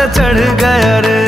से चढ़ गया रे।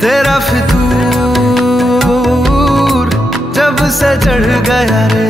तेरा फितूर जब से चढ़ गया रे।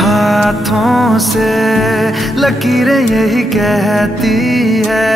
हाथों से लकीरें यही कहती है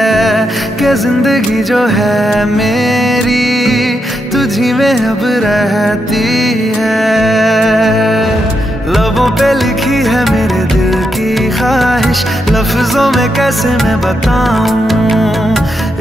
कि ज़िंदगी जो है मेरी तुझी में अब रहती है। लबों पे लिखी है मेरे दिल की ख्वाहिश। लफ्जों में कैसे मैं बताऊँ?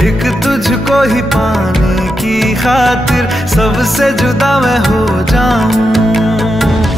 एक तुझको ही पाने की खातिर सबसे जुदा मैं हो जाऊँ।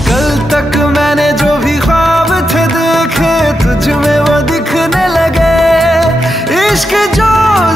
कल तक मैंने जो भी ख्वाब थे देखे, तुझ में वो दिखने लगे। इश्क जो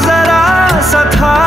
जरा सा था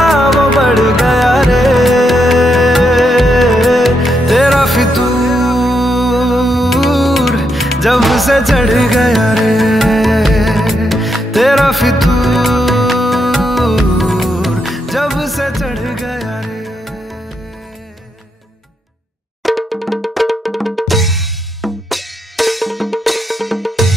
चढ़ गया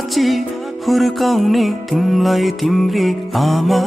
साँची हुर्काउने तिमलाई तिम्री आमा।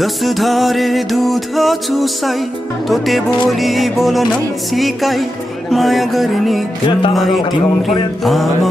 दस धारे दुध चुसाई तोते बोली बोल्न सिकाई माया गर्ने तिमलाई तिम्री आमा।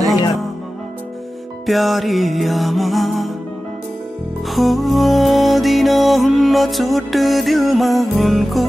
प्यारी आमा हो दिन हुन्न चोट दिलमा उनको।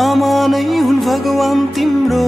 आमा नै हुन् भगवान् तिम्रो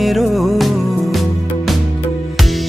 मेरो।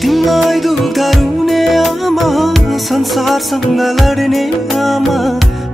तिमीलाई दुख्दा रुने आमा संसारसँग लड्ने आमा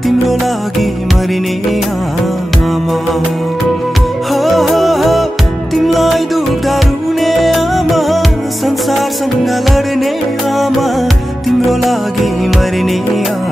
तिम्रो लागि मरिने आमा। हो तिमीलाई दुख्दा रुने आमा संसारसँग लड्ने आमा तिम्रो लागि मरिने आमा।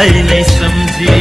तिमीलाई नै सम्झी।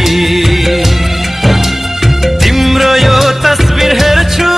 तिम्रो यो तस्बिर हेर्छु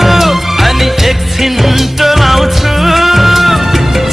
अनि एकछिन टोलाउँछु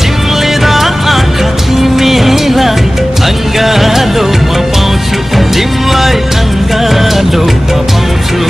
चिम्लिँदा आँखा तिमीलाई अङ्गालोमा पाउँछु। तिमीलाई अङ्गालोमा पाउँछु।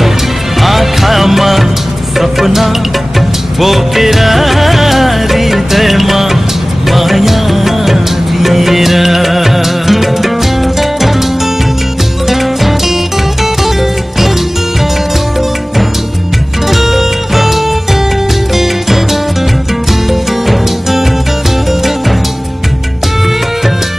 आँखामा सपना बोकेर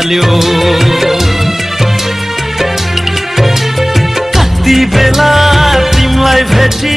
थाल्यो कति बेला तिमीलाई भेटी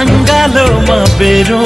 अङ्गालोमा बेरो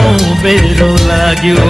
बेरो लाग्यो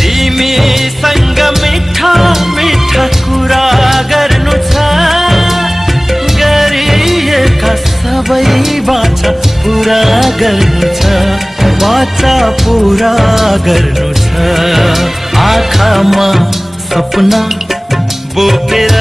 तिमीसँग मिठा मिठा कुरा गर्नु छ गरिएका सबै बाचा पुरा गर्नु छ बाचा पुरा गर्नु छ आँखामा सपना बोकेर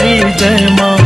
हृदयमा माया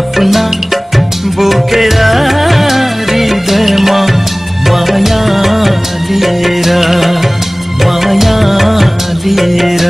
अपना बोकेरा हृदयमा माया लेरा माया लेरा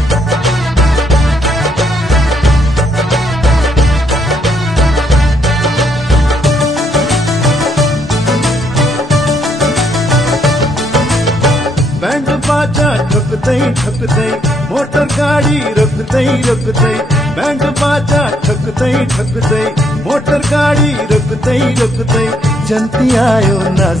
the iron as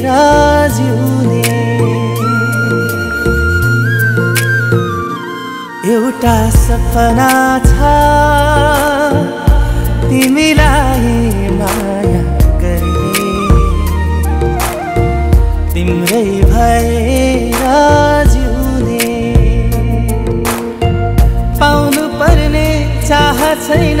चाह छैन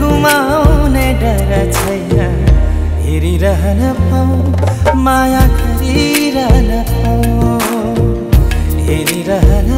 गुमाउने डर छैन। हेरिरहन पाउ माया गरिरहन पाउँ हेरिरहन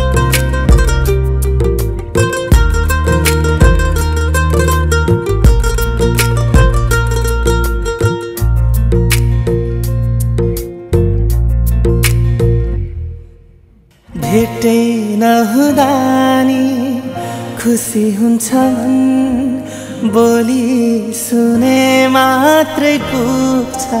बोली सुने मात्र पूछा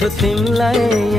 आशिष दिन्छु तिमीलाई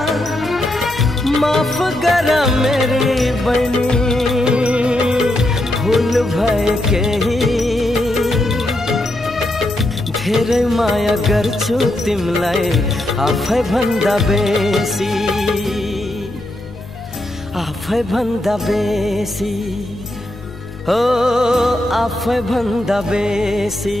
आफै भन्दा बेसी।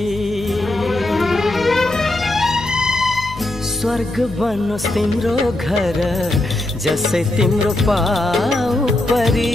स्वर्ग बनोस् तिम्रो घर जसै तिम्रो पाउ परी।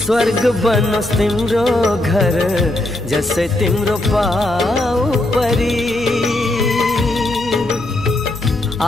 स्वर्ग बनोस् तिम्रो घर जसै तिम्रो पाउ परी।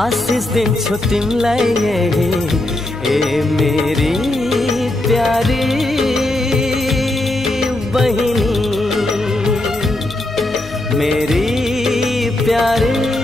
आशिष दिन्छु तिमीलाई ए मेरी प्यारी। मेरी प्यारी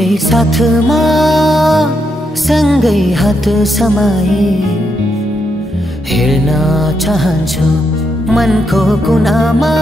साथमा सँगै हात समाए हेर्न चाहन्छु मनको कुनामा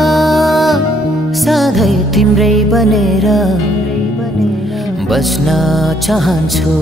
सधैँ तिम्रै बनेर। बस्न चाहन्छु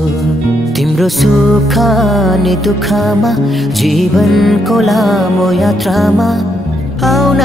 तिम्रो सुख अनि दुःखमा जीवनको लामो यात्रामा। आउन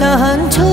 चाहन्छु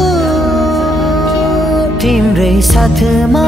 तिम्रै साथमा।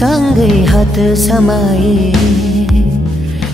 सँगै हात समाए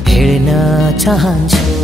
हेर्न चाहन्छु।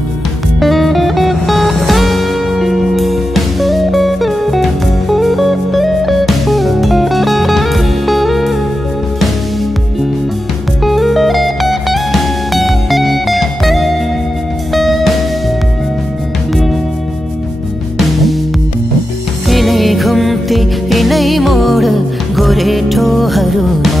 गोरेठोहरूमा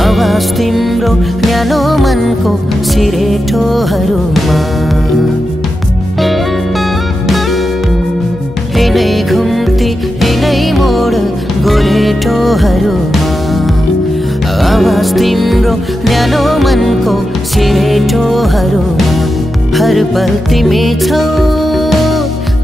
आवाज तिम्रो न्यानो मनको सिरेठोहरूमा यिनै घुम्ती यिनै मोड गोरेठोहरूमा आवाज तिम्रो न्यानो मनको सिरेठोहरूमा हर पल तिमी छौ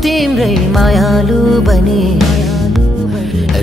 तिम्रै मायालु बने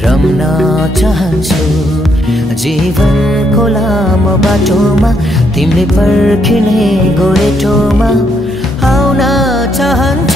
रम्न चाहन्छु। जीवनको लामो बाटोमा तिमीले पर्खिने गोरेटोमा। आउन चाहन्छु।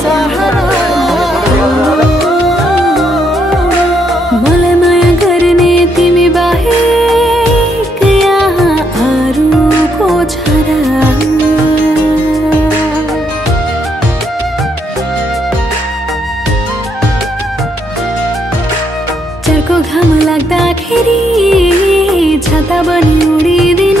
बनी ुडिन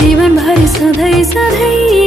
जीवन भार सधै सधै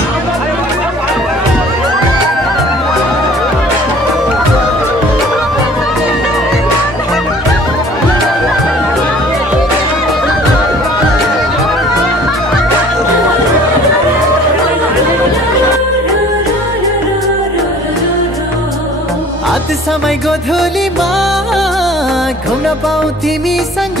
पाउन पाउ तिमीसँग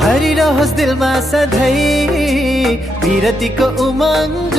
भरिरहोस् दिलमा सधैँ विरतीको उमङ्ग।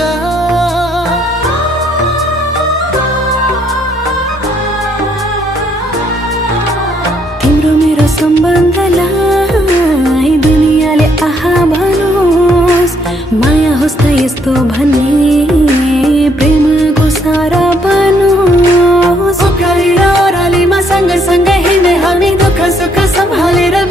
तिम्रो मेरो सम्बन्धलाई दुनियाँले आहा भनोस्। माया होस् त यस्तो भन्नु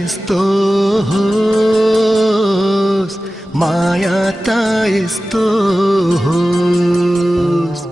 यस्तो मायाता माया त यस्तो होस्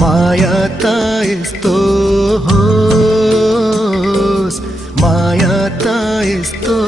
माया त यस्तो माया त यस्तो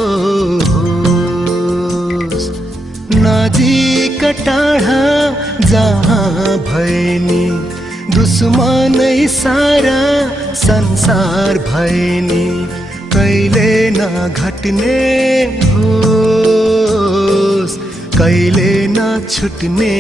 नजिक टाढा जहाँ भैनी दुश्मनै सारा संसार भैनी ना घटने होस् कैले न छुट्ने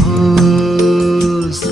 होस्।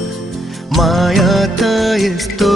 माया त यस्तो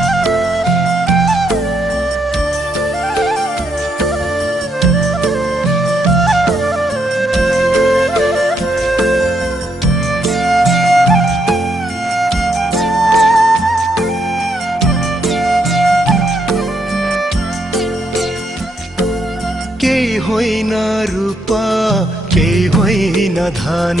धन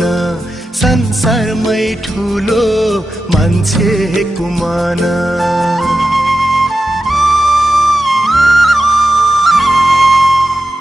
संसारमै ठुलो मान्छे कुमान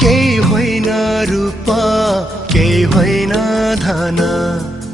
केही होइन रूप केही होइन धन।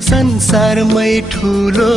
संसारमै ठुलो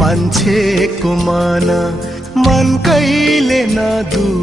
मान्छेको मान। मन कहिले नदुखोस्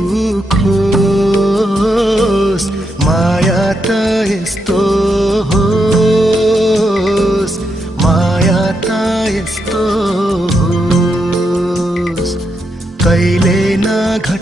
माया त यस्तो होस्।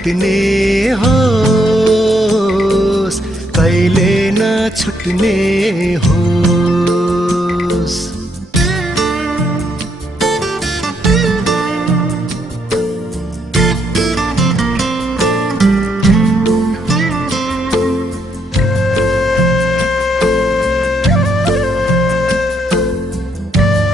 नघट्ने होस् कहिले नछुट्ने होस्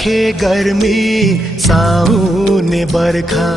बैसाखे गर्मी साउने बर्खा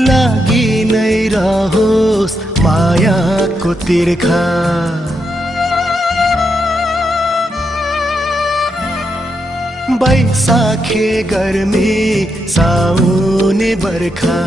लागि नै रहोस् मायाको तिर्खा। बैसाखे गर्मी साउने बर्खा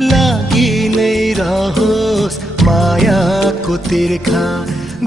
लागि नै रहोस् मायाको तिर्खा।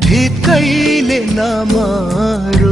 भित्कैले नमरोस्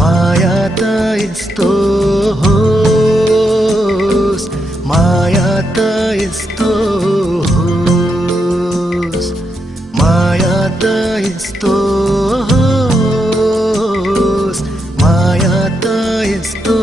माया त यस्तो होस् माया त यस्तो होस्। माया त यस्तो माया त यस्तो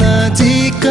नजिक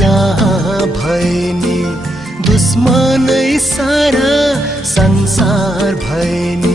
जहाँ भैनी दुश्मनै सारा संसार भैनी।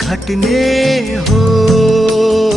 नघट्ने होस्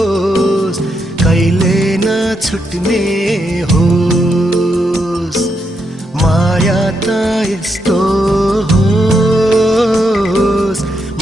कहिले नछुट्ने होस् माया त यस्तो होस्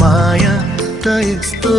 माया त यस्तो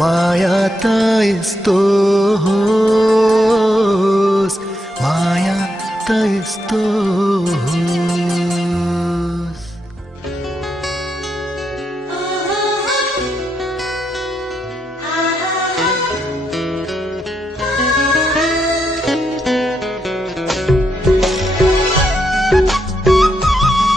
माया त यस्तो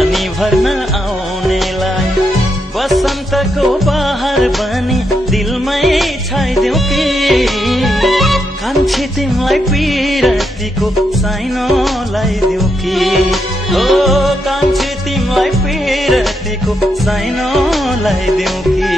पानी भर्न आउनेलाई बसन्तको बहार बनी दिलमै छाइदेऊ कि? कान्छी तिमीलाई पिरतीको साइनो लगाइदेऊ कि? हो कान्छी तिमीलाई पिरतीको साइनो लगाइदेऊ कि?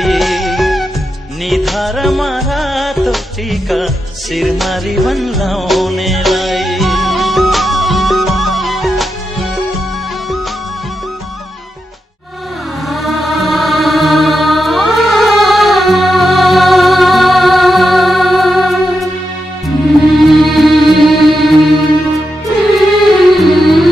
निधारमा रातो टिका शिरमा रिबन लाउनेलाई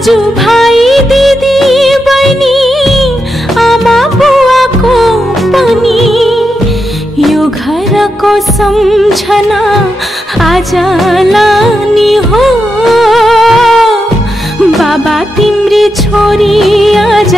दाजु भाइ दिदी बहिनी आमा बुवाको पनि। यो घरको सम्झना आज लानी हो। बाबा तिम्री छोरी आज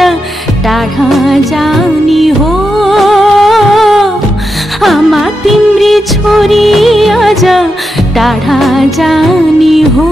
टाढा जानी हो। आमा तिम्री छोरी आज टाढा जानी हो।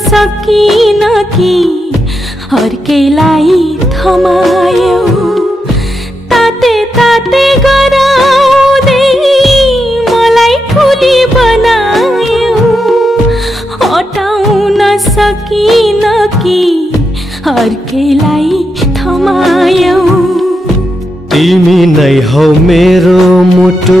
हौ मेरो मुटु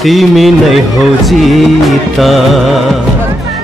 तिमी नै हौ जिता।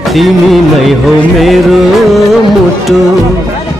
तिमी नै हौ मेरो मुटु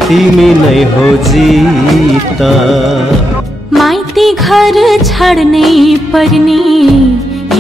तिमी नै हौ जिता। माइती घर छाड्नै पर्ने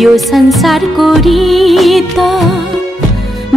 यो संसारको रीत।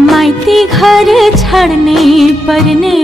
माइती घर छाड्नै पर्ने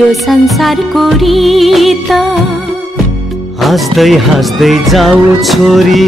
यो संसारको रीता। हाँस्दै हाँस्दै जाऊ छोरी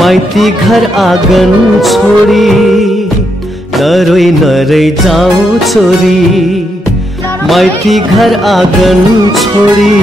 माइती घर आँगन छोरी। नरै नरै जाऊ छोरी माइती घर आँगन छोरी।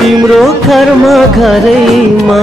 तिम्रो कर्म घरैमा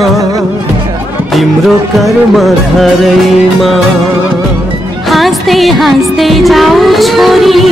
तिम्रो कर्म घरैमा। हाँस्दै हाँस्दै जाऊ छोरी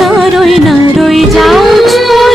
नरोइ नरोइ जाऊ छोरी।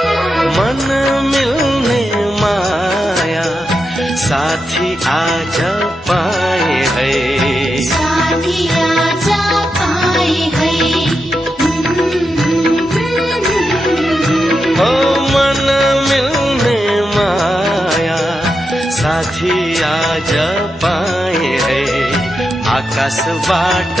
आकाशबाट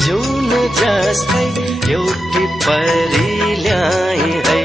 जुन जस्तै एउटी परी ल्याए है।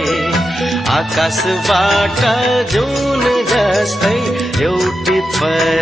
आकाशबाट जुन जस्तै एउटी परी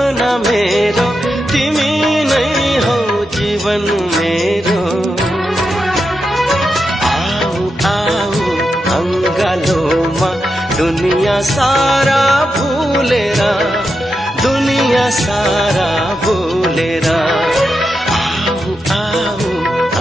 सपना मेरो तिमी नै हौ जीवन मेरो। आऊ आऊ अङ्गलोमा दुनिया सारा भुलेर दुनिया सारा भुलेर आऊ आऊ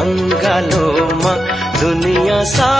अङ्गलोमा दुनिया सारा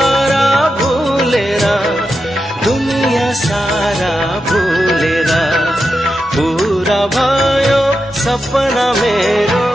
सपना मेरो।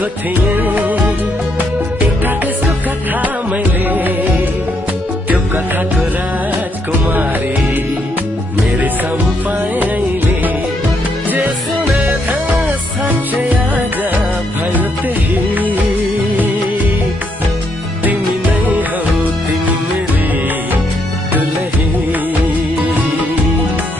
कठिन।